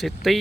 City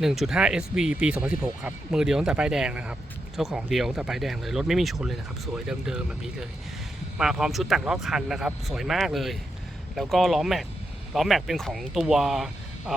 1.5 SV ปี 2016 ครับ มือเดียวตั้งแต่ป้ายแดงนะครับ เจ้าของเดียวตั้งแต่ป้ายแดงเลย รถไม่มีชนเลยนะครับ สวยเดิมๆแบบนี้เลย มาพร้อมชุดแต่งรอคันนะครับ สวยมากเลย แล้วก็ล้อแม็ก ล้อแม็กเป็นของตัวเ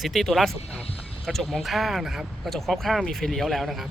ซิตี้ตัวล่าสุดนะครับ กระจกมองข้างนะครับ กระจกครอบข้างมีไฟเลี้ยวแล้วนะครับ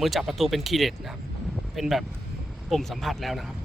มือจับประตูเป็นคีย์เลสนะครับ เป็นแบบปุ่มสัมผัสแล้วนะครับ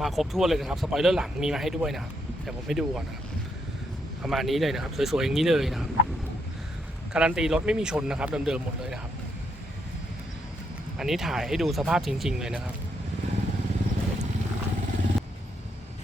มาครบถ้วเลยนะครับ สปอยเลอร์หลังมีมาให้ด้วยนะครับ เดี๋ยวผมให้ดูก่อนนะครับ ประมาณนี้เลยนะครับ สวยๆอย่างนี้เลยนะครับการันตีรถไม่มีชนนะครับเดิมๆหมดเลยนะครับ อันนี้ถ่ายให้ดูสภาพจริง ๆ เลยนะครับ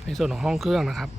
ในส่วนของห้องเครื่องนะครับ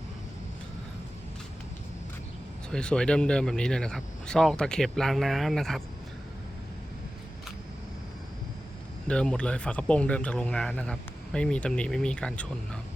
สวยๆเดิมๆแบบนี้เลยนะครับ ซอกตะเข็บรางน้ำนะครับ เดิมหมดเลยฝากระโปรงเดิมจากโรงงานนะครับ ไม่มีตำหนิไม่มีการชนนะครับ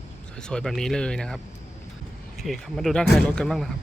สวยๆแบบนี้เลยนะครับโอเคครับมาดูด้านท้ายรถกันบ้างนะครับ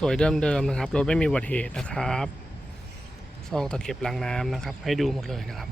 สวยๆเดิมๆนะครับรถไม่มีอุบัติเหตุนะครับซอกตะเข็บรางน้ำนะครับ ให้ดูหมดเลยนะครับ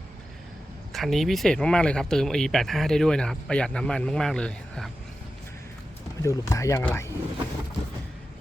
คันนี้พิเศษมากๆเลยครับเติม e85 ได้ด้วยนะครับ ประหยัดน้ำมันมากๆเลยครับมาดูหลุมท้ายยางอะไหล่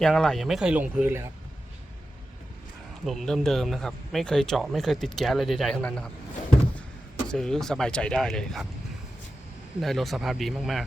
ยางอะไหล่ยังไม่เคยลงพื้นเลยครับหลุมเดิมๆนะครับ ไม่เคยเจาะไม่เคยติดแก๊สอะไรใดๆทั้งนั้นนะครับ ซื้อสบายใจได้เลยครับ ได้รถสภาพดีมาก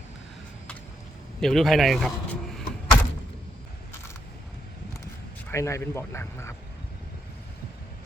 ๆ เดี๋ยวดูภายในกันครับ ภายในเป็นเบาะหนังนะครับ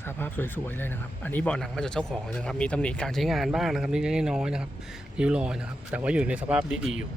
สภาพสวยๆเลยนะครับ อันนี้เบาะหนังมาจากเจ้าของเลยนะครับ มีตำหนิการใช้งานบ้างนะครับนิดน้อยๆนะครับริ้วรอยนะครับ แต่ว่าอยู่ในสภาพดีๆอยู่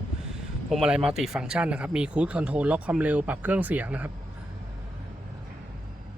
พวงมาลัยมัลติฟังก์ชันนะครับ มีคูดคอนโทรลล็อกความเร็วปรับเครื่องเสียงนะครับ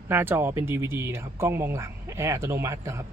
หน้าจอเป็น DVD นะครับ กล้องมองหลัง แอร์อัตโนมัตินะครับ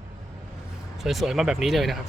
สวยๆ มาแบบนี้เลยนะครับ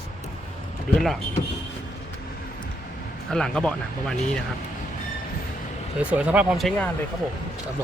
ดูด้านหลังด้านหลังก็เบาะหนังประมาณนี้นะครับ สวยๆ สภาพพร้อมใช้งานเลยครับผมสำหรับ